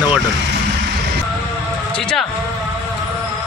కింద పడ్డాడు చీచా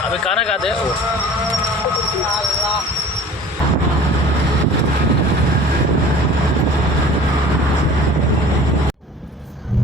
అవి కానా కాదే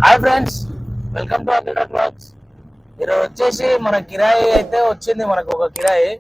హాయ్ ఫ్రెండ్స్ వెల్కమ్ టు అగ్రికల్ క్లాత్స్ ఈరోజు వచ్చేసి మన కిరాయి అయితే వచ్చింది మనకు ఒక కిరాయి.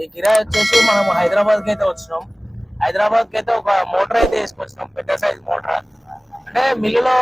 ఈ కిరాయి వచ్చేసి మనం హైదరాబాద్కి అయితే వచ్చినాం. హైదరాబాద్కి అయితే ఒక మోటార్ అయితే తీసుకొచ్చినాం పెద్ద సైజ్ మోటార్? అంటే మిల్లులో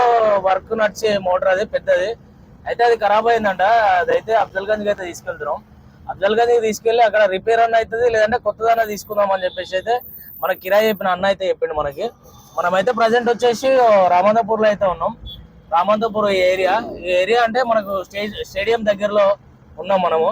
వర్క్ నడిచే మోటార్ అది పెద్దది. అయితే అది ఖరాబ్ అయిందంట. అదైతే అఫ్జల్ గంజ్ అయితే తీసుకెళ్తున్నాం. అఫ్జల్ గంజ్ తీసుకెళ్ళి అక్కడ రిపేర్ అన్న అవుతుంది లేదంటే కొత్తదన్న తీసుకుందాం అని చెప్పేసి అయితే మన కిరాయి చెప్పిన అన్న అయితే చెప్పిండు మనకి. మనమైతే ప్రజెంట్ వచ్చేసి రామంతపూర్లో అయితే ఉన్నాం. రామంతపూర్ ఏరియా. ఈ ఏరియా అంటే మనకు స్టేజ్ స్టేడియం దగ్గరలో ఉన్నాం మనము.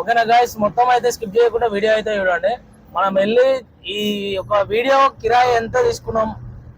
ఓకేనా గాయస్ మొత్తం అయితే స్కిప్ చేయకుండా వీడియో అయితే చూడండి. మనం వెళ్ళి ఈ యొక్క వీడియో కిరాయి ఎంత తీసుకున్నాం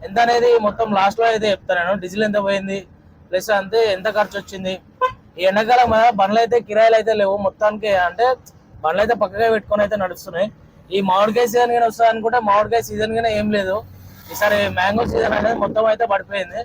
ఎంత అనేది మొత్తం లాస్ట్లో అయితే చెప్తాను నేను. డీజిల్ ఎంత పోయింది ప్లస్ అంతే ఎంత ఖర్చు వచ్చింది? ఈ ఎండాకాలం కదా బండ్లు అయితే కిరాయిలు అయితే లేవు. మొత్తానికి అంటే బండ్లు అయితే పక్కగా పెట్టుకొని అయితే నడుస్తున్నాయి. ఈ మామిడికాయ సీజన్ కానీ వస్తుంది అనుకుంటే మామిడికాయ సీజన్ కానీ ఏం లేదు. ఈసారి మ్యాంగో సీజన్ అనేది మొత్తం అయితే పడిపోయింది.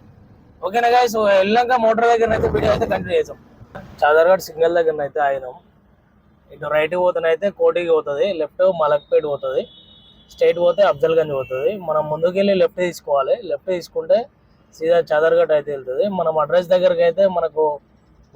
ఓకేనా గాయస్ వెళ్ళాక మోటార్ దగ్గర అయితే వీడియో అయితే కంటిన్యూ చేసాం చాదర్గఢ్ సిగ్నల్ దగ్గర అయితే ఆగినాం. ఇటు రైట్ పోతేనే కోటికి పోతుంది. లెఫ్ట్ మలక్పేట పోతుంది. స్ట్రైట్ పోతే అఫ్జల్గంజ్ పోతుంది. మనం ముందుకెళ్ళి లెఫ్ట్ తీసుకోవాలి. లెఫ్ట్ తీసుకుంటే సీదా చాదర్గఢ్ అయితే వెళ్తుంది. మనం అడ్రస్ దగ్గరికి అయితే మనకు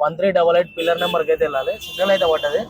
one three double eight pillar నెంబర్కి అయితే వెళ్ళాలి. సిగ్నల్ అయితే పడ్డది.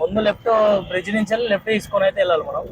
ముందు లెఫ్ట్ బ్రిడ్జ్ నుంచి వెళ్ళి లెఫ్ట్ తీసుకొని అయితే వెళ్ళాలి మనం.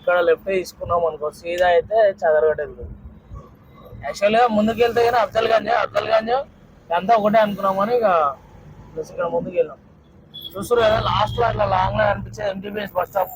ఇక్కడ లెఫ్ట్ తీసుకున్నాం అనుకో సీదా అయితే చదరగడ్డ వెళ్తుంది. యాక్చువల్గా ముందుకు వెళ్తే కానీ అఫ్జల్ గంజ్ అఫ్జల్ గంజ్ అంతా ఒకటే అనుకున్నాం అని ఇక ప్లస్ ఇక్కడ ముందుకు వెళ్ళాం చూస్తారు కదా లాస్ట్లో అట్లా లాంగ్లో కనిపించేది ఎంటీబీఎస్ బస్ స్టాప్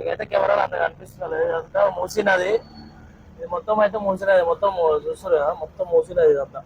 ఇకైతే కెమెరాలు అంత కనిపిస్తున్నది అంతా మూసినది. ఇది మొత్తం అయితే మూసినది. మొత్తం చూస్తారు కదా మొత్తం మూసినది ఇదంతా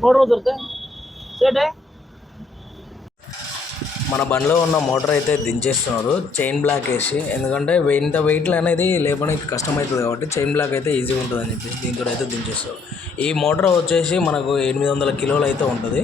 ఫోటో దొరికితే సేటే మన బండిలో ఉన్న మోటార్ అయితే దించేస్తున్నారు. చైన్ బ్లాక్ వేసి. ఎందుకంటే ఇంత వెయిట్లు అనేది లేపడానికి కష్టమవుతుంది కాబట్టి చైన్ బ్లాక్ అయితే ఈజీగా ఉంటుంది అని చెప్పేసి దీంతో అయితే దించేస్తారు. ఈ మోటార్ వచ్చేసి మనకు ఎనిమిది వందల కిలోలు అయితే ఉంటుంది.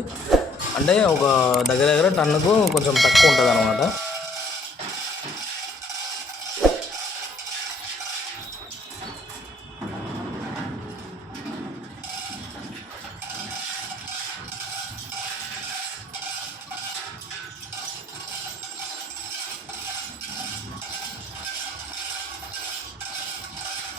అంటే ఒక దగ్గర దగ్గర టన్నుకు కొంచెం తక్కువ ఉంటుంది అనమాట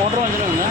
మోటార్ మంచిగా ఉందా?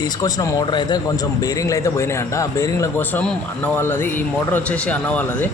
తీసుకొచ్చిన మోటార్ అయితే కొంచెం బేరింగ్లు అయితే పోయినాయంట. ఆ బేరింగ్ల కోసం అన్న వాళ్ళది ఈ మోటార్ వచ్చేసి అన్న వాళ్ళది.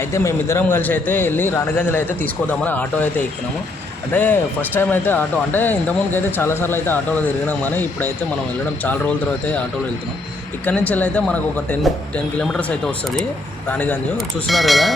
అయితే మేమిద్దరం కలిసి అయితే వెళ్ళి రాణిగంజ్లో అయితే తీసుకొద్దామని ఆటో అయితే ఎక్కినాము. అంటే ఫస్ట్ టైం అయితే ఆటో అంటే ఇంతకుముందుకు అయితే చాలాసార్లు అయితే ఆటోలో తిరిగినాం కానీ ఇప్పుడైతే మనం వెళ్ళడం చాలా రోజుల తర్వాత అయితే ఆటోలో వెళ్తున్నాం. ఇక్కడ నుంచి వెళ్ళి అయితే మనకు ఒక టెన్ టెన్ కిలోమీటర్స్ అయితే వస్తుంది రాణిగంజ్. చూస్తున్నారు కదా?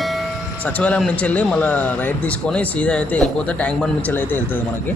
సచివాలయం నుంచి వెళ్ళి మళ్ళీ రైట్ తీసుకొని సీదా అయితే వెళ్ళిపోతే ట్యాంక్ బండ్ నుంచి అయితే వెళ్తుంది మనకి.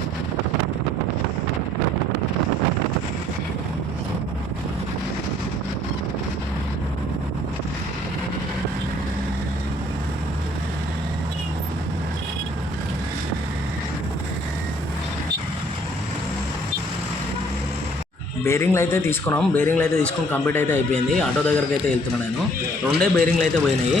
బేరింగ్లు అయితే తీసుకున్నాం. బేరింగ్లు అయితే తీసుకుని కంప్లీట్ అయితే అయిపోయింది. ఆటో దగ్గరికి అయితే వెళ్తున్నాను నేను. రెండే బేరింగ్లు అయితే పోయినాయి.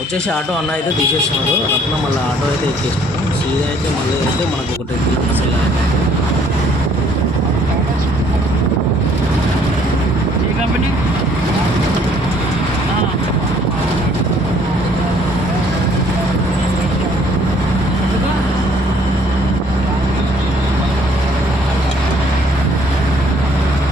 వచ్చేసి ఆటో అన్న అయితే తీసేస్తున్నాడు రత్న మళ్ళీ ఆటో అయితే ఎక్కేసుకున్నాం సీదా అయితే మళ్ళీ అయితే మనకు ఒక టెన్ కిలోమీటర్స్ వెళ్ళాలి.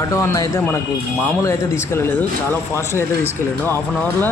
ఆటో అన్న అయితే మనకు మామూలుగా అయితే తీసుకెళ్ళలేదు. చాలా ఫాస్ట్గా అయితే తీసుకెళ్ళాడు. హాఫ్ అన్ అవర్లో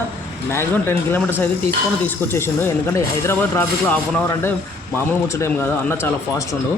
మ్యాక్సిమం టెన్ కిలోమీటర్స్ అయితే తీసుకొని తీసుకొచ్చేసిండు. ఎందుకంటే హైదరాబాద్ ట్రాఫిక్లో హాఫ్ అన్ అవర్ అంటే మామూలు ముచ్చటేం కాదు. అన్న చాలా ఫాస్ట్ ఉండు.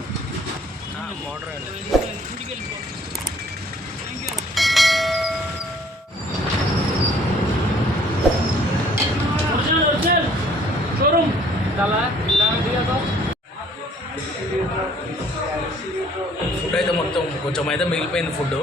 ఫుడ్ అయితే మొత్తం కొంచెం అయితే మిగిలిపోయింది ఫుడ్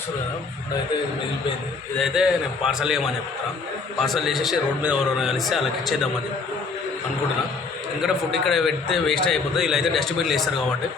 చూస్తున్నారు కదా ఫుడ్ అయితే మిగిలిపోయింది. ఇదైతే నేను పార్సల్ చేయమని చెప్తాను పార్సల్ చేసేసి రోడ్ మీద ఎవరైనా కలిస్తే వాళ్ళకి ఇచ్చేద్దామని చెప్పి అనుకుంటున్నా. ఇంకా ఫుడ్ ఇక్కడ పెడితే వేస్ట్ అయిపోతుంది. ఇలా అయితే డస్ట్బిన్లు వేస్తారు కాబట్టి.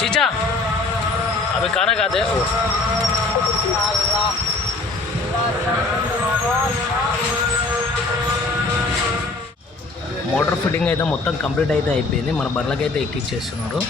चीचा अभी खाना खाते हैं మోటార్ ఫిట్టింగ్ అయితే మొత్తం కంప్లీట్ అయితే అయిపోయింది మన బర్లకి అయితే ఎక్కిచ్చేస్తున్నారు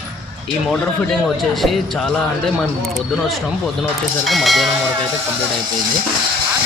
ఈ మోటార్ ఫిట్టింగ్ వచ్చేసి చాలా అంటే మనం పొద్దున వచ్చినాం పొద్దున వచ్చేసరికి మధ్యాహ్నం వరకు అయితే కంప్లీట్ అయిపోయింది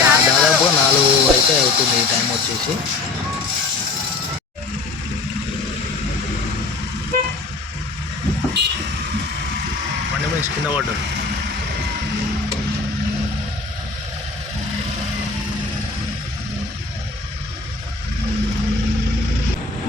దా- దాదాపుగా నాలుగు అయితే అవుతుంది ఈ టైం వచ్చేసి బండి కింద పడ్డాడు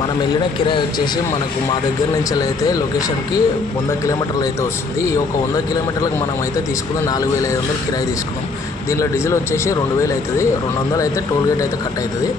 మనం వెళ్ళిన కిరాయి వచ్చేసి మనకు మా దగ్గర నుంచి అయితే లొకేషన్కి వంద కిలోమీటర్లు అయితే వస్తుంది. ఈ ఒక వంద కిలోమీటర్లకు మనం అయితే తీసుకున్న నాలుగు వేల ఐదు వందలు కిరాయి తీసుకున్నాం. దీనిలో డీజిల్ వచ్చేసి రెండు వేలు అవుతుంది. రెండు వందలు అయితే టోల్ గేట్ అయితే కట్ అవుతుంది.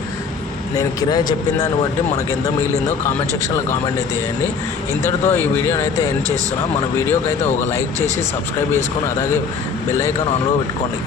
నేను కిరాయి చెప్పిన దాన్ని బట్టి మనకు ఎంత మిగిలిందో కామెంట్ సెక్షన్లో కామెంట్ అయితే చేయండి. ఇంతటితో ఈ వీడియోని అయితే ఎండ్ చేస్తున్నా. మన వీడియోకి అయితే ఒక లైక్ చేసి సబ్స్క్రైబ్ చేసుకొని అలాగే బెల్ ఐకాన్ ఆన్లో పెట్టుకోండి.